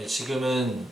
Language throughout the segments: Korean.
네, 지금은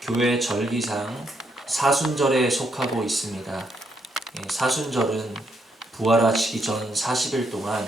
교회 절기상 사순절에 속하고 있습니다. 예, 사순절은 부활하시기 전 40일 동안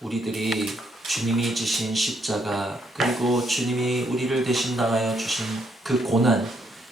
우리들이 주님이 지신 십자가 그리고 주님이 우리를 대신 당하여 주신 그 고난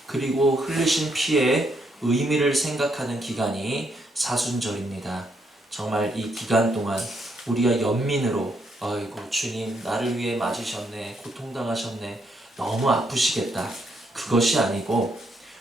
그리고 흘리신 피의 의미를 생각하는 기간이 사순절입니다. 정말 이 기간 동안 우리가 연민으로 아이고 주님 나를 위해 맞으셨네 고통당하셨네 너무 아프시겠다. 그것이 아니고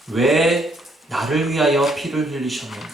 왜 나를 위하여 피를 흘리셨는가?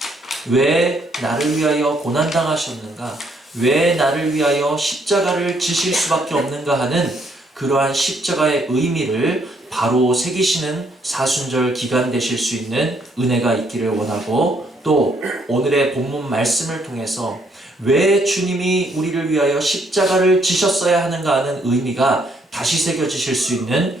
왜 나를 위하여 고난당하셨는가? 왜 나를 위하여 십자가를 지실 수밖에 없는가 하는 그러한 십자가의 의미를 바로 새기시는 사순절 기간 되실 수 있는 은혜가 있기를 원하고 또 오늘의 본문 말씀을 통해서 왜 주님이 우리를 위하여 십자가를 지셨어야 하는가 하는 의미가 다시 새겨지실 수 있는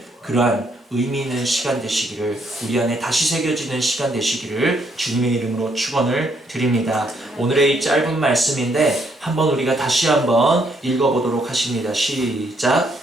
그러한 의미 있는 시간 되시기를 우리 안에 다시 새겨지는 시간 되시기를 주님의 이름으로 축원을 드립니다. 오늘의 이 짧은 말씀인데 한번 우리가 다시 한번 읽어보도록 하십니다. 시작.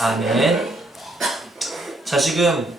아멘. 자, 지금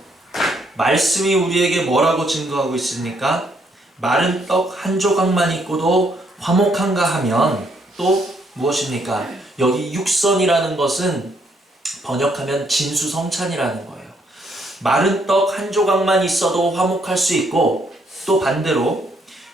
말씀이 우리에게 뭐라고 증거하고 있습니까? 마른 떡 한 조각만 있고도 화목한가 하면 또 무엇입니까? 여기 육선이라는 것은 번역하면 진수성찬이라는 거예요. 마른 떡 한 조각만 있어도 화목할 수 있고 또 반대로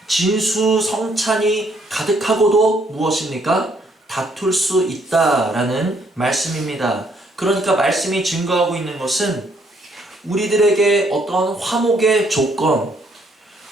진수성찬이 가득하고도 무엇입니까? 다툴 수 있다라는 말씀입니다. 그러니까 말씀이 증거하고 있는 것은 우리들에게 어떤 화목의 조건,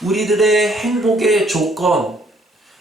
우리들의 행복의 조건,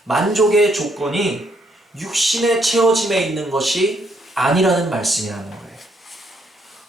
만족의 조건이 육신의 채워짐에 있는 것이 아니라는 말씀이라는 거예요.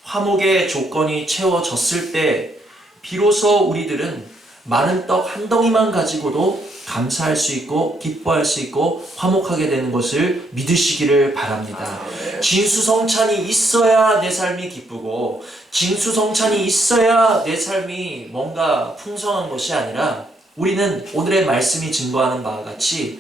화목의 조건이 채워졌을 때 비로소 우리들은 마른 떡 한 덩이만 가지고도 감사할 수 있고 기뻐할 수 있고 화목하게 되는 것을 믿으시기를 바랍니다. 진수성찬이 있어야 내 삶이 기쁘고 진수성찬이 있어야 내 삶이 뭔가 풍성한 것이 아니라 우리는 오늘의 말씀이 증거하는 바와 같이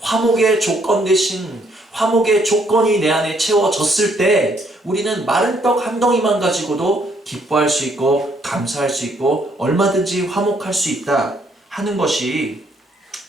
화목의 조건 대신 화목의 조건이 내 안에 채워졌을 때 우리는 마른 떡 한 덩이만 가지고도 기뻐할 수 있고 감사할 수 있고 얼마든지 화목할 수 있다 하는 것이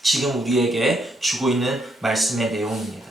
지금 우리에게 주고 있는 말씀의 내용입니다.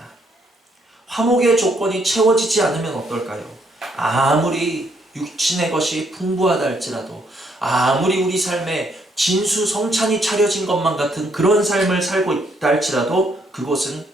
화목의 조건이 채워지지 않으면 어떨까요? 아무리 육신의 것이 풍부하다 할지라도 아무리 우리 삶에 진수 성찬이 차려진 것만 같은 그런 삶을 살고 있다 할지라도 그곳은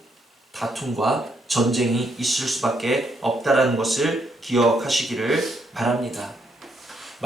다툼과 전쟁이 있을 수밖에 없다라는 것을 기억하시기를 바랍니다.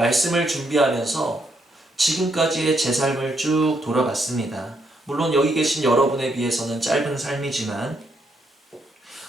말씀을 준비하면서 지금까지의 제 삶을 쭉 돌아봤습니다. 물론 여기 계신 여러분에 비해서는 짧은 삶이지만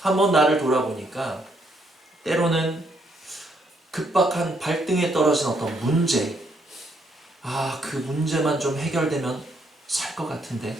한번 나를 돌아보니까 때로는 급박한 발등에 떨어진 어떤 문제, 아, 그 문제만 좀 해결되면 살 것 같은데,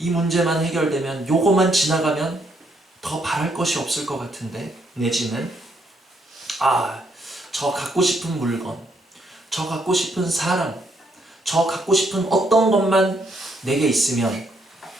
이 문제만 해결되면 요거만 지나가면 더 바랄 것이 없을 것 같은데, 내지는, 아, 저 갖고 싶은 물건, 저 갖고 싶은 사람, 저 갖고 싶은 어떤 것만 내게 있으면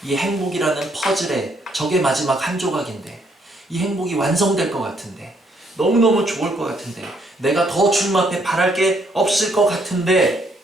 이 행복이라는 퍼즐의 저게 마지막 한 조각인데 이 행복이 완성될 것 같은데 너무너무 좋을 것 같은데 내가 더 주님 앞에 바랄 게 없을 것 같은데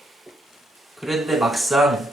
그런데 막상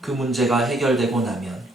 그 문제가 해결되고 나면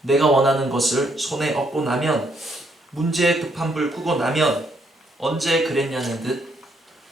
내가 원하는 것을 손에 얻고 나면 문제의 급한 불 끄고 나면 언제 그랬냐는 듯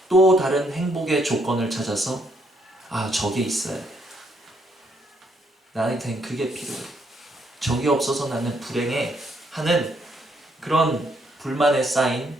또 다른 행복의 조건을 찾아서 아 저게 있어야 돼 나한테는 그게 필요해 저게 없어서 나는 불행해 하는 그런 불만에 쌓인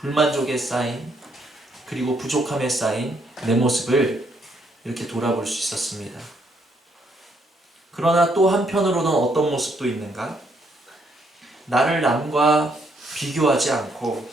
불만족에 쌓인 그리고 부족함에 쌓인 내 모습을 이렇게 돌아볼 수 있었습니다. 그러나 또 한편으로는 어떤 모습도 있는가? 나를 남과 비교하지 않고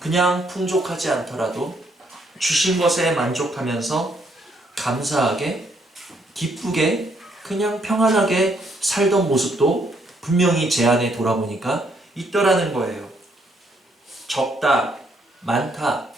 그냥 풍족하지 않더라도 주신 것에 만족하면서 감사하게 기쁘게 그냥 평안하게 살던 모습도 분명히 제 안에 돌아보니까 있더라는 거예요. 적다, 많다,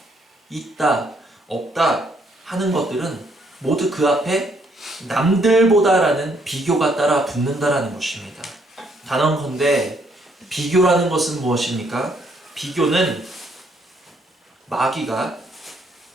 있다, 없다 하는 것들은 모두 그 앞에 남들보다라는 비교가 따라 붙는다라는 것입니다. 단언컨대 비교라는 것은 무엇입니까? 비교는 마귀가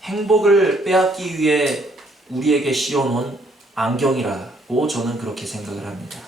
행복을 빼앗기 위해 우리에게 씌워놓은 안경이라고 저는 그렇게 생각을 합니다.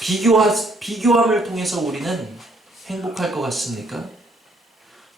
비교하, 비교함을 통해서 우리는 행복할 것 같습니까?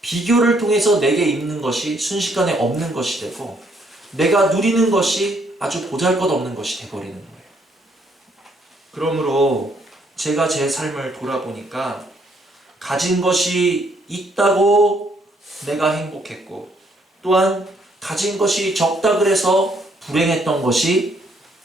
비교를 통해서 내게 있는 것이 순식간에 없는 것이 되고 내가 누리는 것이 아주 보잘것없는 것이 되어버리는 거예요. 그러므로 제가 제 삶을 돌아보니까 가진 것이 있다고 내가 행복했고 또한 가진 것이 적다 그래서 불행했던 것이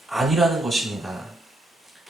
아니라는 것입니다.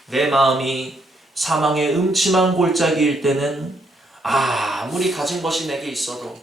내 마음이 사망의 음침한 골짜기일 때는 아무리 가진 것이 내게 있어도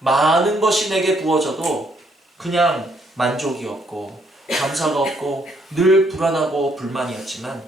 많은 것이 내게 부어져도 그냥 만족이 없고 감사가 없고 늘 불안하고 불만이었지만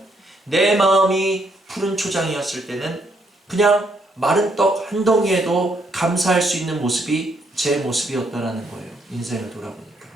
내 마음이 푸른 초장이었을 때는 그냥 마른 떡 한 덩이에도 감사할 수 있는 모습이 제 모습이었다라는 거예요. 인생을 돌아보니까.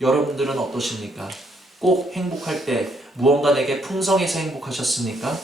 여러분들은 어떠십니까? 꼭 행복할 때 무언가 내게 풍성해서 행복하셨습니까?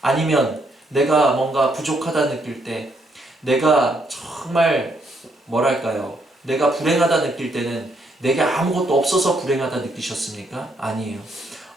아니면 내가 뭔가 부족하다 느낄 때 내가 정말 뭐랄까요? 내가 불행하다 느낄 때는 내게 아무것도 없어서 불행하다 느끼셨습니까? 아니에요.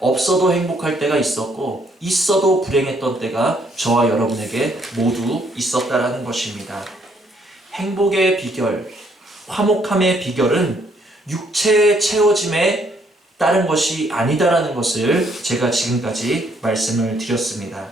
없어도 행복할 때가 있었고 있어도 불행했던 때가 저와 여러분에게 모두 있었다라는 것입니다. 행복의 비결, 화목함의 비결은 육체의 채워짐에 따른 것이 아니다라는 것을 제가 지금까지 말씀을 드렸습니다.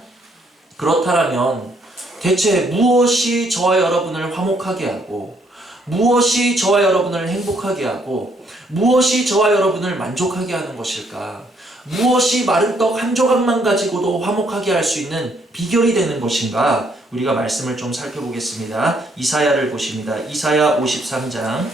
그렇다면 대체 무엇이 저와 여러분을 화목하게 하고 무엇이 저와 여러분을 행복하게 하고 무엇이 저와 여러분을 만족하게 하는 것일까? 무엇이 마른 떡 한 조각만 가지고도 화목하게 할 수 있는 비결이 되는 것인가? 우리가 말씀을 좀 살펴보겠습니다. 이사야를 보십니다. 이사야 53장.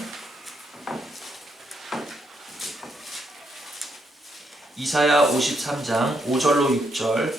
이사야 53장 5절로 6절.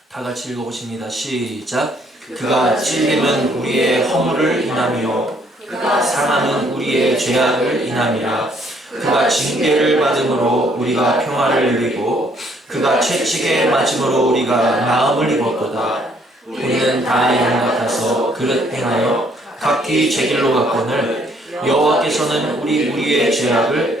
다 같이 읽어보십니다. 시작. 그가 찔림은 우리의 허물을 인하며 그가 상함은 우리의 죄악을 인함이라. 그가 징계를 받음으로 우리가 평화를 누리고 그가 채찍에 맞음으로 우리가 나음을 입었도다. 우리는 다양 같아서 그릇 행하여 각기 제 길로 갔거늘 여호와께서는 우리 우리의 죄악을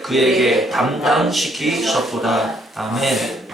그에게 담당시키셨도다. 아멘.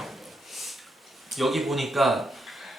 여기 보니까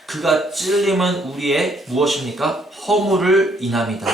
그가 찔림은 우리의 무엇입니까? 허물을 인함이다.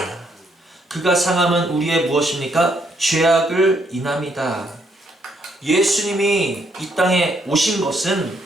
그가 상함은 우리의 무엇입니까? 죄악을 인함이다. 예수님이 이 땅에 오신 것은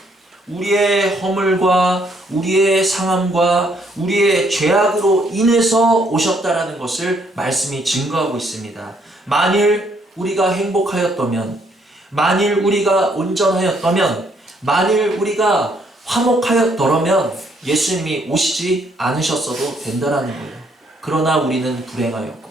우리의 허물과 우리의 상함과 우리의 죄악으로 인해서 오셨다라는 것을 말씀이 증거하고 있습니다. 만일 우리가 행복하였다면, 만일 우리가 온전하였다면, 만일 우리가 화목하였더라면 예수님이 오시지 않으셨어도 된다라는 거예요. 그러나 우리는 불행하였고,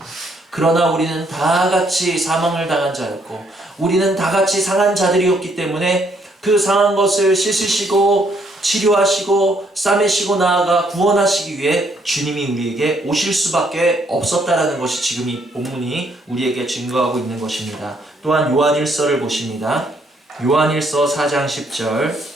그러나 우리는 다 같이 사망을 당한 자였고, 우리는 다 같이 상한 자들이었기 때문에 그 상한 것을 씻으시고 치료하시고 싸매시고 나아가 구원하시기 위해 주님이 우리에게 오실 수밖에 없었다라는 것이 지금 이 본문이 우리에게 증거하고 있는 것입니다. 또한 요한일서를 보십니다. 요한일서 4장 10절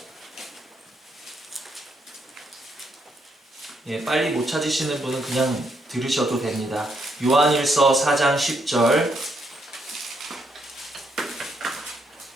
예, 빨리 못 찾으시는 분은 그냥 들으셔도 됩니다. 요한일서 4장 10절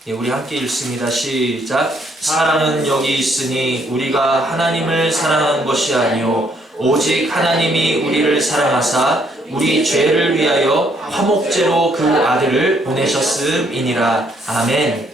예, 우리 함께 읽습니다. 시작. 사랑은 여기 있으니 우리가 하나님을 사랑한 것이 아니요 오직 하나님이 우리를 사랑하사 우리 죄를 위하여 화목제로 그 아들을 보내셨음이니라. 아멘.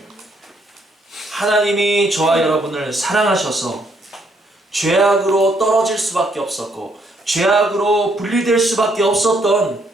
하나님이 저와 여러분을 사랑하셔서 죄악으로 떨어질 수밖에 없었고 죄악으로 분리될 수밖에 없었던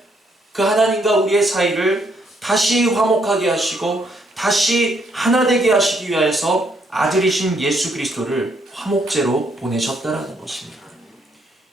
그 하나님과 우리의 사이를 다시 화목하게 하시고 다시 하나 되게 하시기 위해서 아들이신 예수 그리스도를 화목제로 보내셨다라는 것입니다.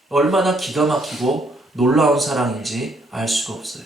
얼마나 기가 막히고 놀라운 사랑인지 알 수가 없어요.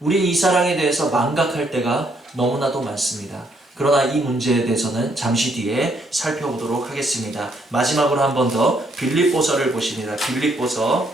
우린 이 사랑에 대해서 망각할 때가 너무나도 많습니다. 그러나 이 문제에 대해서는 잠시 뒤에 살펴보도록 하겠습니다. 마지막으로 한 번 더 빌립보서를 보십니다. 빌립보서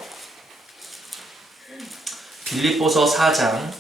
빌립보서 4장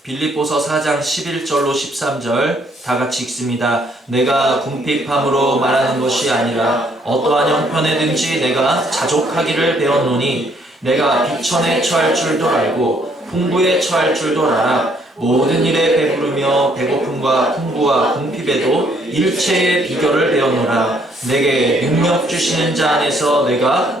빌립보서 4장 11절로 13절 다 같이 읽습니다. 내가 궁핍함으로 말하는 것이 아니라 어떠한 형편에든지 내가 자족하기를 배웠노니 내가 비천에 처할 줄도 알고 풍부에 처할 줄도 알아 모든 일에 배부르며 배고픔과 풍부와 궁핍에도 일체의 비결을 배웠노라. 내게 능력 주시는 자 안에서 내가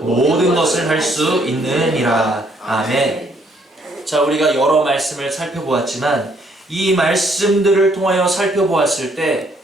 모든 것을 할 수 있느니라. 아멘 자, 우리가 여러 말씀을 살펴보았지만 이 말씀들을 통하여 살펴보았을 때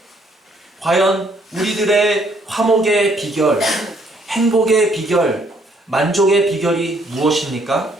과연 우리들의 화목의 비결, 행복의 비결, 만족의 비결이 무엇입니까?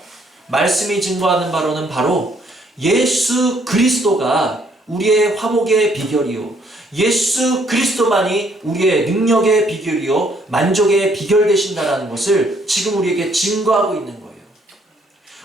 말씀이 증거하는 바로는 바로 예수 그리스도가 우리의 화목의 비결이요. 예수 그리스도만이 우리의 능력의 비결이요. 만족의 비결 되신다라는 것을 지금 우리에게 증거하고 있는.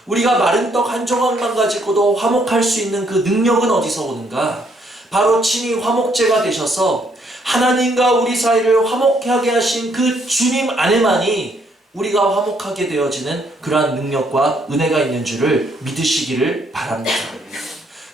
우리가 마른 떡 한 조각만 가지고도 화목할 수 있는 그 능력은 어디서 오는가? 바로 친히 화목제가 되셔서 하나님과 우리 사이를 화목하게 하신 그 주님 안에만이 우리가 화목하게 되어지는 그러한 능력과 은혜가 있는 줄을 믿으시기를 바랍니다.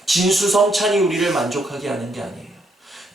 진수성찬이 우리를 만족하게 하는 게 아니에요.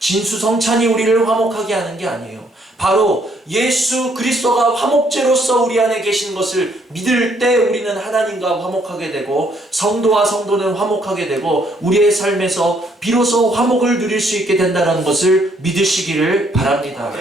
진수성찬이 우리를 화목하게 하는 게 아니에요. 바로 예수 그리스도가 화목제로서 우리 안에 계신 것을 믿을 때 우리는 하나님과 화목하게 되고 성도와 성도는 화목하게 되고 우리의 삶에서 비로소 화목을 누릴 수 있게 된다는 것을 믿으시기를 바랍니다.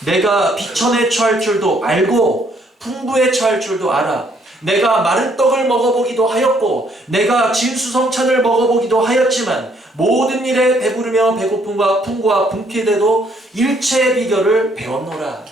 내가 비천에 처할 줄도 알고 풍부에 처할 줄도 알아. 내가 마른 떡을 먹어보기도 하였고 내가 진수성찬을 먹어보기도 하였지만 모든 일에 배부르며 배고픔과 풍부와 궁핍에도 일체의 비결을 배웠노라.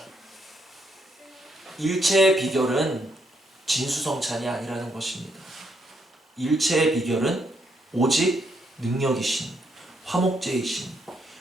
일체의 비결은 진수성찬이 아니라는 것입니다. 일체의 비결은 오직 능력이신 화목제이신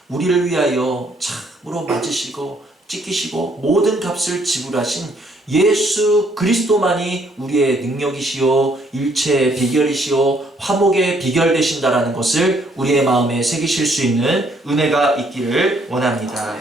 우리를 위하여 참으로 맞으시고 찢기시고 모든 값을 지불하신 예수 그리스도만이 우리의 능력이시요 일체의 비결이시요 화목의 비결 되신다라는 것을 우리의 마음에 새기실 수 있는 은혜가 있기를 원합니다.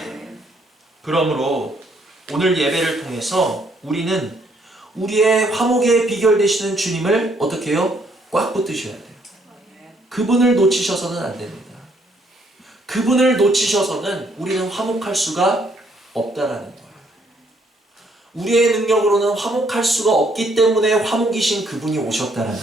그러므로 오늘 예배를 통해서 우리는 우리의 화목의 비결 되시는 주님을 어떻게 해요? 꽉 붙드셔야 돼요. 그분을 놓치셔서는 안 됩니다. 그분을 놓치셔서는 우리는 화목할 수가 없다라는 거예요. 우리의 능력으로는 화목할 수가 없기 때문에 화목이신 그분이 오셨다라는.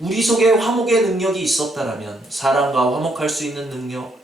우리 속에 화목의 능력이 있었다라면 사람과 화목할 수 있는 능력,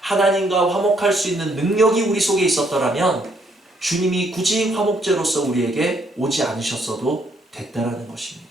하나님과 화목할 수 있는 능력이 우리 속에 있었더라면 주님이 굳이 화목제로서 우리에게 오지 않으셨어도 됐다라는 것입니다.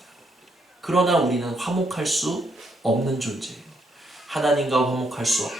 그러나 우리는 화목할 수 없는 존재예요. 하나님과 화목할 수 없고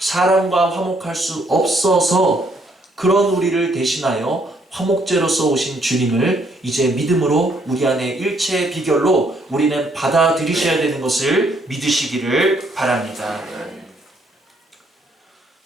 사람과 화목할 수 없어서 그런 우리를 대신하여 화목제로서 오신 주님을 이제 믿음으로 우리 안에 일체의 비결로 우리는 받아들이셔야 되는 것을 믿으시기를 바랍니다.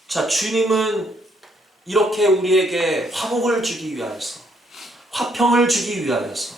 자, 주님은 이렇게 우리에게 화목을 주기 위하여서, 화평을 주기 위하여서,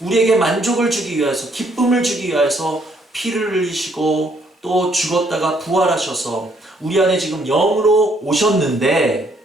우리에게 만족을 주기 위하여서, 기쁨을 주기 위하여서 피를 흘리시고 또 죽었다가 부활하셔서 우리 안에 지금 영으로 오셨는데,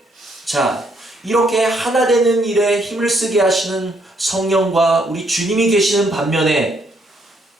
자, 이렇게 하나 되는 일에 힘을 쓰게 하시는 성령과 우리 주님이 계시는 반면에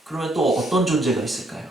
그러면 또 어떤 존재가 있을까요?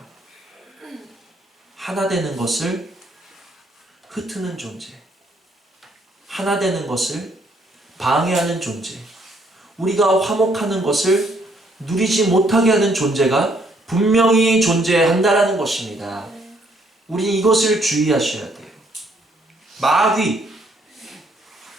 하나 되는 것을 흩트는 존재. 하나 되는 것을 방해하는 존재. 우리가 화목하는 것을 누리지 못하게 하는 존재가 분명히 존재한다라는 것입니다. 우리 이것을 주의하셔야 돼요. 마귀.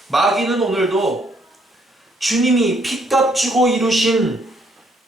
마귀는 오늘도 주님이 피값 주고 이루신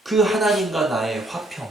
그 하나님과 나의 화평.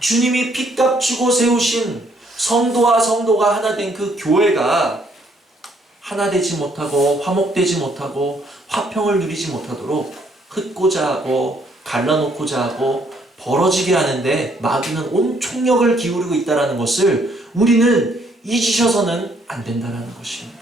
주님이 피값 주고 세우신 성도와 성도가 하나 된 그 교회가 하나 되지 못하고 화목되지 못하고 화평을 누리지 못하도록 흩고자 하고 갈라놓고자 하고 벌어지게 하는데 마귀는 온 총력을 기울이고 있다는 것을 우리는 잊으셔서는 안 된다는 것입니다.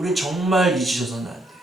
우린 정말 잊으셔서는 안 돼요.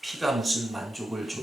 피가 무슨 만족을 줘.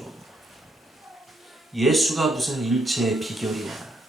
예수가 무슨 일체의 비결이야.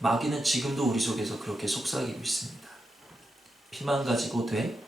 마귀는 지금도 우리 속에서 그렇게 속삭이고 있습니다. 피만 가지고 돼?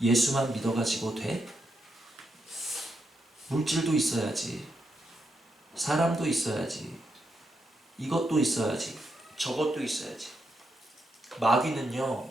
예수만 믿어가지고 돼? 물질도 있어야지. 사람도 있어야지. 이것도 있어야지. 저것도 있어야지. 마귀는요,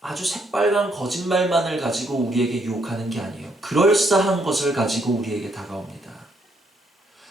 아주 새빨간 거짓말만을 가지고 우리에게 유혹하는 게 아니에요. 그럴싸한 것을 가지고 우리에게 다가옵니다.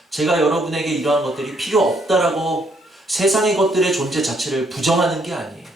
제가 여러분에게 이러한 것들이 필요 없다라고 세상의 것들의 존재 자체를 부정하는 게 아니에요.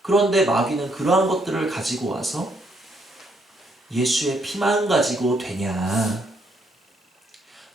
그런데 마귀는 그러한 것들을 가지고 와서 예수의 피만 가지고 되냐.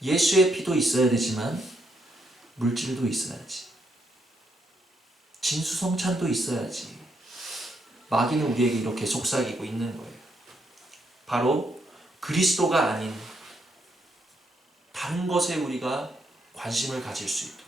예수의 피도 있어야 되지만 물질도 있어야지. 진수성찬도 있어야지. 마귀는 우리에게 이렇게 속삭이고 있는 거예요. 바로 그리스도가 아닌 다른 것에 우리가 관심을 가질 수 있도록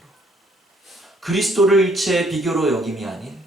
그리스도를 일체의 비교로 여김이 아닌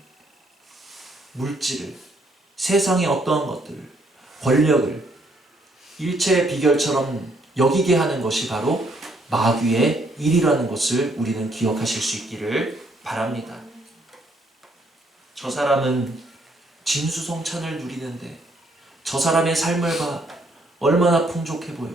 물질을 세상의 어떠한 것들을 권력을 일체의 비결처럼 여기게 하는 것이 바로 마귀의 일이라는 것을 우리는 기억하실 수 있기를 바랍니다. 저 사람은 진수성찬을 누리는데 저 사람의 삶을 봐 얼마나 풍족해 보여.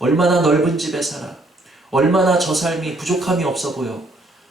얼마나 넓은 집에 살아. 얼마나 저 삶이 부족함이 없어 보여.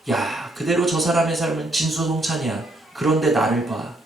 야 그대로 저 사람의 삶은 진수성찬이야. 그런데 나를 봐.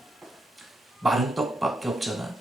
마른 떡밖에 없잖아.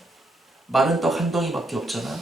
마른 떡 한 덩이밖에 없잖아.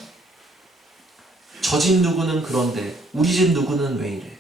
저 집 누구는 그런데 우리 집 누구는 왜 이래?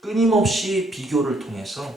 끊임없이 비교를 통해서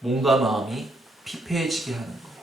몸과 마음이 피폐해지게 하는 거예요.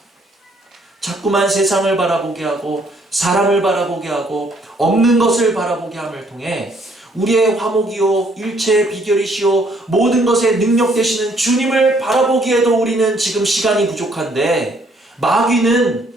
자꾸만 세상을 바라보게 하고 사람을 바라보게 하고 없는 것을 바라보게 함을 통해 우리의 화목이요 일체의 비결이시요 모든 것의 능력 되시는 주님을 바라보기에도 우리는 지금 시간이 부족한데 마귀는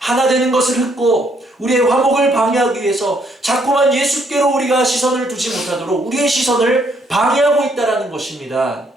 하나 되는 것을 흩고 우리의 화목을 방해하기 위해서 자꾸만 예수께로 우리가 시선을 두지 못하도록 우리의 시선을 방해하고 있다라는 것입니다.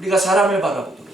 우리가 사람을 바라보도록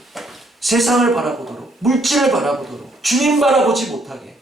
세상을 바라보도록 물질을 바라보도록 주님 바라보지 못하게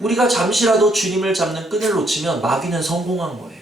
우리가 잠시라도 주님을 잡는 끈을 놓치면 마귀는 성공한 거예요.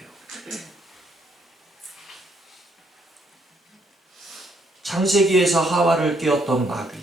창세기에서 하와를 깨웠던 마귀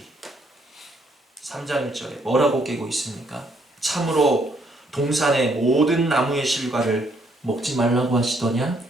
3장 1절에 뭐라고 깨고 있습니까? 참으로 동산의 모든 나무의 실과를 먹지 말라고 하시더냐?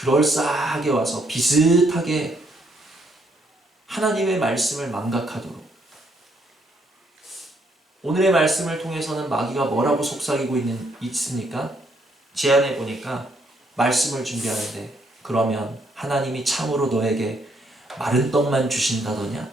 그럴싸하게 와서 비슷하게 하나님의 말씀을 망각하도록 오늘의 말씀을 통해서는 마귀가 뭐라고 속삭이고 있는 있습니까? 제안해 보니까 말씀을 준비하는데 그러면 하나님이 참으로 너에게 마른 떡만 주신다더냐?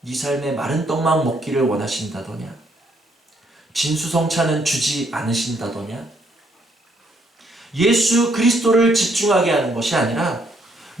네 삶에 마른 떡만 먹기를 원하신다더냐? 진수성찬은 주지 않으신다더냐? 예수 그리스도를 집중하게 하는 것이 아니라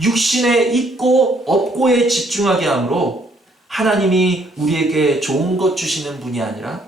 육신에 있고 없고에 집중하게 하므로 하나님이 우리에게 좋은 것 주시는 분이 아니라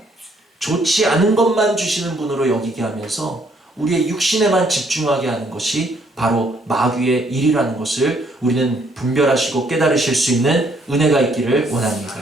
좋지 않은 것만 주시는 분으로 여기게 하면서 우리의 육신에만 집중하게 하는 것이 바로 마귀의 일이라는 것을 우리는 분별하시고 깨달으실 수 있는 은혜가 있기를 원합니다.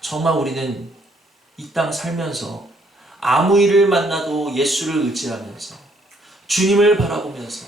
정말 우리는 이 땅 살면서 아무 일을 만나도 예수를 의지하면서 주님을 바라보면서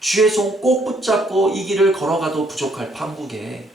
주의 손 꼭 붙잡고 이 길을 걸어가도 부족할 판국에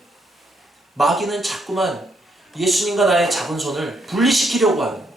마귀는 자꾸만 예수님과 나의 잡은 손을 분리시키려고 하는 거예요.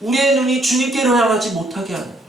우리의 눈이 주님께로 향하지 못하게 하는 거예요.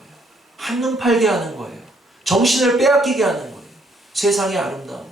한눈 팔게 하는 거예요. 정신을 빼앗기게 하는 거예요. 세상의 아름다움과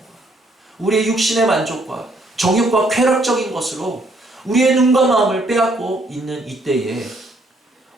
우리의 육신의 만족과 정욕과 쾌락적인 것으로 우리의 눈과 마음을 빼앗고 있는 이때에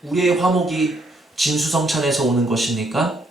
우리의 화목이 진수성찬에서 오는 것입니까?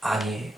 아니에요.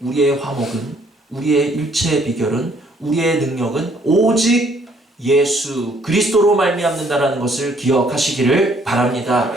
우리의 화목은 우리의 일체의 비결은 우리의 능력은 오직 예수 그리스도로 말미암는다라는 것을 기억하시기를 바랍니다.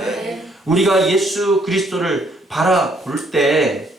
우리가 예수 그리스도를 바라볼 때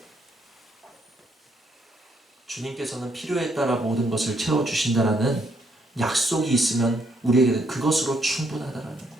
주님께서는 필요에 따라 모든 것을 채워 주신다라는 약속이 있으면 우리에게는 그것으로 충분하다라는 거예요.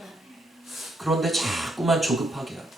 그런데 자꾸만 조급하게 하고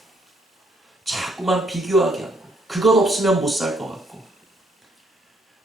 자꾸만 비교하게 하고 그것 없으면 못 살 것 같고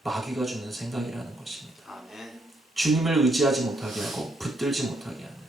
마귀가 주는 생각이라는 것입니다. 아멘. 주님을 의지하지 못하게 하고 붙들지 못하게 하는.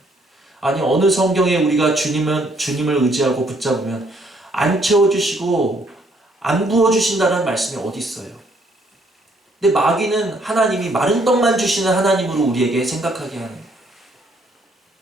아니 어느 성경에 우리가 주님은 주님을 의지하고 붙잡으면 안 채워 주시고 안 부어 주신다는 말씀이 어디 있어요? 근데 마귀는 하나님이 마른 떡만 주시는 하나님으로 우리에게 생각하게 하는.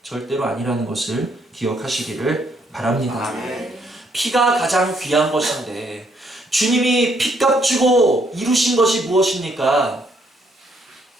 절대로 아니라는 것을 기억하시기를 바랍니다. 아멘. 피가 가장 귀한 것인데 주님이 피값 주고 이루신 것이 무엇입니까?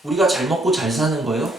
우리가 잘 먹고 잘 사는 거요?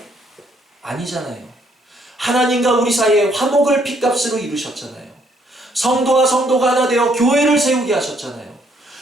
아니잖아요. 하나님과 우리 사이에 화목을 피값으로 이루셨잖아요. 성도와 성도가 하나 되어 교회를 세우게 하셨잖아요.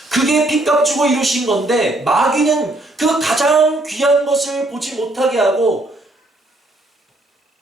그게 피값 주고 이루신 건데 마귀는 그 가장 귀한 것을 보지 못하게 하고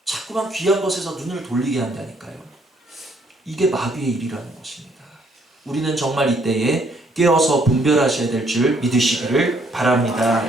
자꾸만 귀한 것에서 눈을 돌리게 한다니까요. 이게 마귀의 일이라는 것입니다. 우리는 정말 이때에 깨어서 분별하셔야 될 줄 믿으시기를 바랍니다.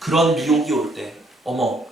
그런 미혹이 올 때, 어머,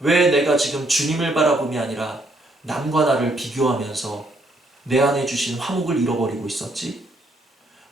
왜 내가 지금 주님을 바라봄이 아니라 남과 나를 비교하면서 내 안에 주신 화목을 잃어버리고 있었지?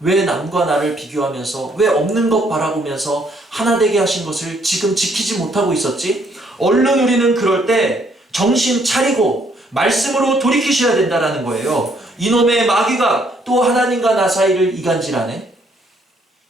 왜 남과 나를 비교하면서, 왜 없는 것 바라보면서 하나 되게 하신 것을 지금 지키지 못하고 있었지? 얼른 우리는 그럴 때 정신 차리고 말씀으로 돌이키셔야 된다라는 거예요. 이놈의 마귀가 또 하나님과 나 사이를 이간질하네?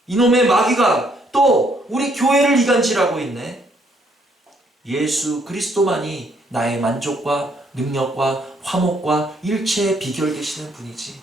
이놈의 마귀가 또 우리 교회를 이간질하고 있네. 예수 그리스도만이 나의 만족과 능력과 화목과 일체의 비결 되시는 분이지.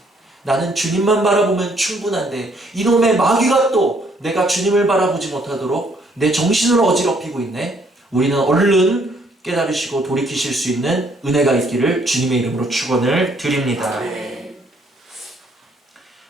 나는 주님만 바라보면 충분한데 이놈의 마귀가 또 내가 주님을 바라보지 못하도록 내 정신을 어지럽히고 있네. 우리는 얼른 깨달으시고 돌이키실 수 있는 은혜가 있기를 주님의 이름으로 축원을 드립니다.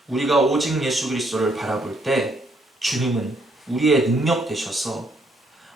우리가 오직 예수 그리스도를 바라볼 때 주님은 우리의 능력 되셔서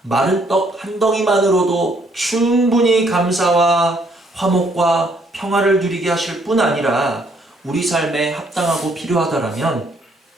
마른 떡 한 덩이만으로도 충분히 감사와 화목과 평화를 누리게 하실 뿐 아니라 우리 삶에 합당하고 필요하다라면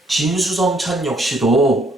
진수성찬 역시도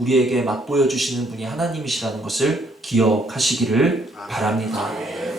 우리에게 맛보여 주시는 분이 하나님이시라는 것을 기억하시기를 바랍니다.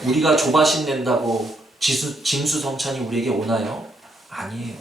우리가 조바심 낸다고 지수, 진수성찬이 우리에게 오나요? 아니에요.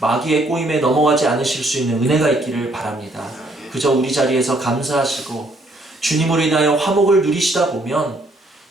마귀의 꼬임에 넘어가지 않으실 수 있는 은혜가 있기를 바랍니다. 그저 우리 자리에서 감사하시고 주님으로 인하여 화목을 누리시다 보면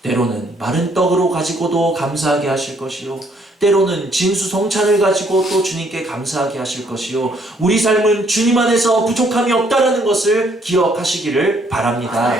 때로는 마른 떡으로 가지고도 감사하게 하실 것이요 때로는 진수성찬을 가지고 또 주님께 감사하게 하실 것이요 우리 삶은 주님 안에서 부족함이 없다라는 것을 기억하시기를 바랍니다.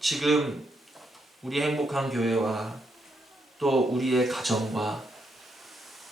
지금 우리 행복한 교회와 또 우리의 가정과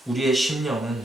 우리의 심령은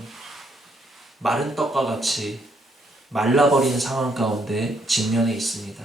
마른 떡과 같이 말라버린 상황 가운데 직면해 있습니다.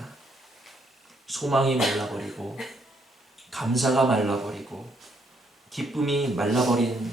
소망이 말라버리고 감사가 말라버리고 기쁨이 말라버린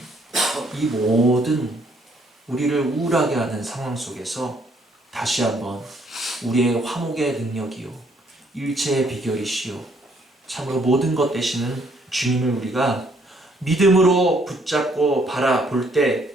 이 모든 우리를 우울하게 하는 상황 속에서 다시 한번 우리의 화목의 능력이요 일체의 비결이시요 참으로 모든 것 되시는 주님을 우리가 믿음으로 붙잡고 바라볼 때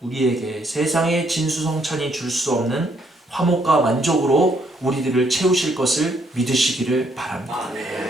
우리에게 세상의 진수성찬이 줄 수 없는 화목과 만족으로 우리들을 채우실 것을 믿으시기를 바랍니다. 아멘.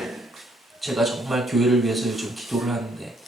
제가 정말 교회를 위해서 요즘 기도를 하는데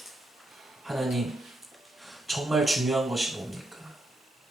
하나님 정말 중요한 것이 뭡니까?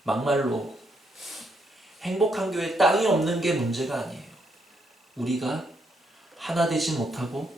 막말로 행복한 교회 땅이 없는 게 문제가 아니에요. 우리가 하나 되지 못하고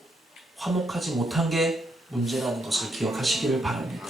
화목하지 못한 게 문제라는 것을 기억하시기를 바랍니다.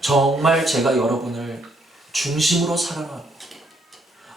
정말 제가 여러분을 중심으로 사랑하고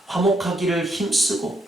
화목하기를 힘쓰고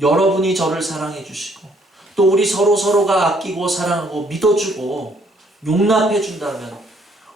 여러분이 저를 사랑해 주시고 또 우리 서로 서로가 아끼고 사랑하고 믿어주고 용납해 준다면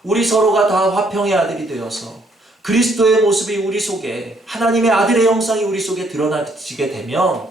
우리 서로가 다 화평의 아들이 되어서 그리스도의 모습이 우리 속에 하나님의 아들의 형상이 우리 속에 드러나지게 되면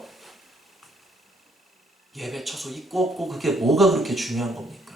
예배 처소 있고 없고 그게 뭐가 그렇게 중요한 겁니까?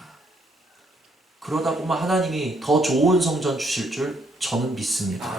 그러다 보면 하나님이 더 좋은 성전 주실 줄 저는 믿습니다.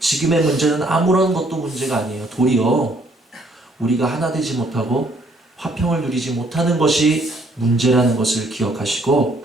지금의 문제는 아무런 것도 문제가 아니에요. 도리어 우리가 하나 되지 못하고 화평을 누리지 못하는 것이 문제라는 것을 기억하시고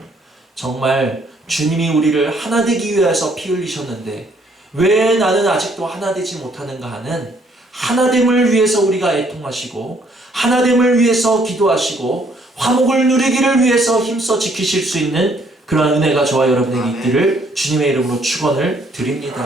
정말 주님이 우리를 하나 되기 위해서 피 흘리셨는데 왜 나는 아직도 하나 되지 못하는가 하는 하나됨을 위해서 우리가 애통하시고 하나됨을 위해서 기도하시고 화목을 누리기를 위해서 힘써 지키실 수 있는 그러한 은혜가 저와 여러분에게 있기를 주님의 이름으로 축원을 드립니다.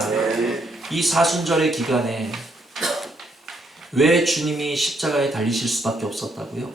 이 사순절의 기간에 왜 주님이 십자가에 달리실 수밖에 없었다고요?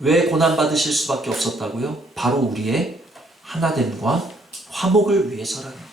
왜 고난 받으실 수밖에 없었다고요? 바로 우리의 하나됨과 화목을 위해서라는 거예요.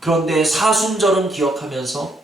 그런데 사순절은 기억하면서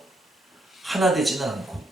하나 되지는 않고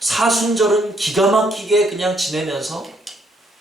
사순절은 기가 막히게 그냥 지내면서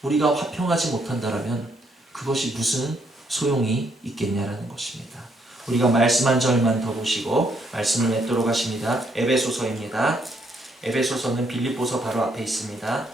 우리가 화평하지 못한다라면 그것이 무슨 소용이 있겠냐라는 것입니다. 우리가 말씀 한 절만 더 보시고 말씀을 맺도록 하십니다. 에베소서입니다. 에베소서는 빌립보서 바로 앞에 있습니다.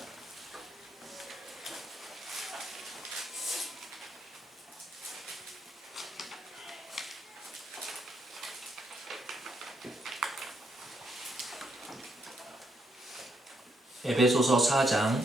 에베소서 4장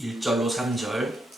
1절로 3절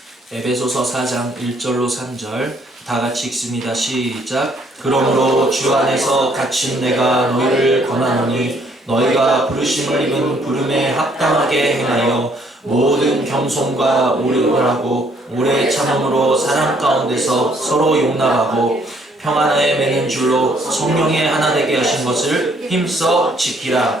에베소서 4장 1절로 3절 다 같이 읽습니다. 시작. 그러므로 주 안에서 갇힌 내가 너희를 권하노니 너희가 부르심을 입은 부름에 합당하게 행하여 모든 겸손과 오래하고 오래 참음으로 사랑 가운데서 서로 용납하고 평안에 매는 줄로 성령의 하나 되게 하신 것을 힘써 지키라.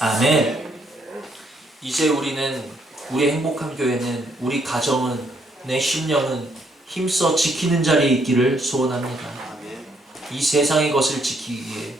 아멘. 이제 우리는 우리 행복한 교회는 우리 가정은 내 심령은 힘써 지키는 자리에 있기를 소원합니다. 이 세상의 것을 지키기 위해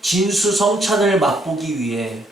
진수 성찬을 맛보기 위해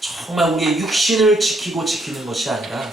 정말 우리의 육신을 지키고 지키는 것이 아니라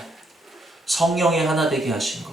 성령의 하나 되게 하신 것.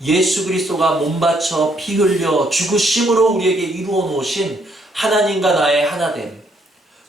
예수 그리스도가 몸 바쳐 피 흘려 죽으심으로 우리에게 이루어 놓으신 하나님과 나의 하나됨.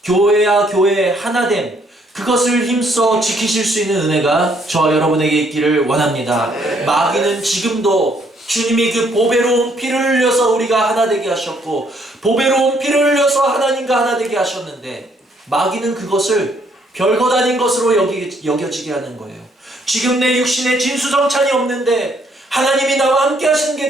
교회와 교회의 하나됨. 그것을 힘써 지키실 수 있는 은혜가 저와 여러분에게 있기를 원합니다. 마귀는 지금도 주님이 그 보배로운 피를 흘려서 우리가 하나 되게 하셨고 보배로운 피를 흘려서 하나님과 하나 되게 하셨는데 마귀는 그것을 별것 아닌 것으로 여기, 여겨지게 하는 거예요. 지금 내 육신에 진수성찬이 없는데 하나님이 나와 함께 하시는 게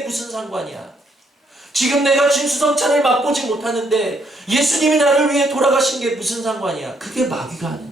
무슨 상관이야? 지금 내가 진수성찬을 맛보지 못하는데 예수님이 나를 위해 돌아가신 게 무슨 상관이야? 그게 마귀가 하는.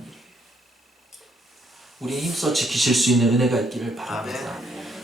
우리 힘써 지키실 수 있는 은혜가 있기를 바랍니다.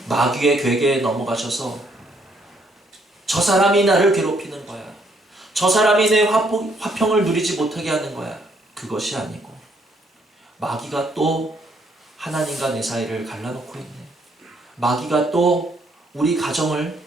마귀의 괴계에 넘어가셔서 저 사람이 나를 괴롭히는 거야. 저 사람이 내 화포, 화평을 누리지 못하게 하는 거야. 그것이 아니고 마귀가 또 하나님과 내 사이를 갈라놓고 있네. 마귀가 또 우리 가정을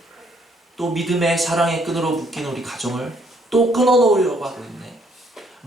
또 믿음의 사랑의 끈으로 묶인 우리 가정을 또 끊어놓으려고 하고 있네.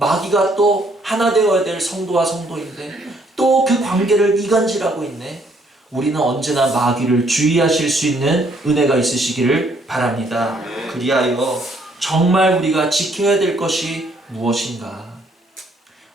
마귀가 또 하나 되어야 될 성도와 성도인데 또 그 관계를 이간질하고 있네. 우리는 언제나 마귀를 주의하실 수 있는 은혜가 있으시기를 바랍니다. 그리하여 정말 우리가 지켜야 될 것이 무엇인가?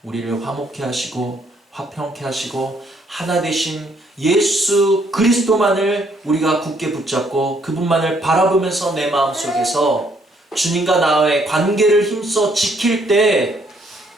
우리를 화목케 하시고 화평케 하시고 하나 되신 예수 그리스도만을 우리가 굳게 붙잡고 그분만을 바라보면서 내 마음속에서 주님과 나의 관계를 힘써 지킬 때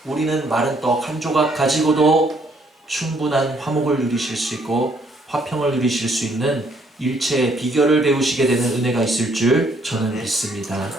우리는 마른 떡 한 조각 가지고도 충분한 화목을 누리실 수 있고 화평을 누리실 수 있는 일체의 비결을 배우시게 되는 은혜가 있을 줄 저는 믿습니다.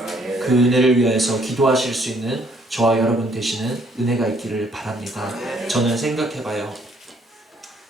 그 은혜를 위하여서 기도하실 수 있는 저와 여러분 되시는 은혜가 있기를 바랍니다. 저는 생각해봐요.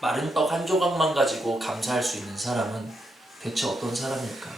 마른 떡 한 조각만 가지고 감사할 수 있는 사람은 대체 어떤 사람일까?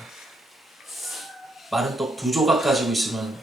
마른 떡 두 조각 가지고 있으면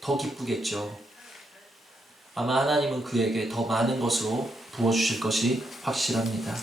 더 기쁘겠죠. 아마 하나님은 그에게 더 많은 것으로 부어주실 것이 확실합니다.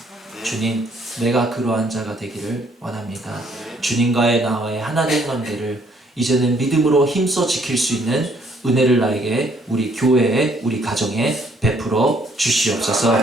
주님, 내가 그러한 자가 되기를 원합니다. 주님과의 나와의 하나된 관계를 이제는 믿음으로 힘써 지킬 수 있는 은혜를 나에게 우리 교회에 우리 가정에 베풀어 주시옵소서.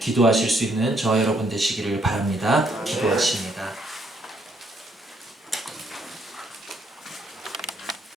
기도하실 수 있는 저와 여러분 되시기를 바랍니다. 기도하십니다.